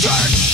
church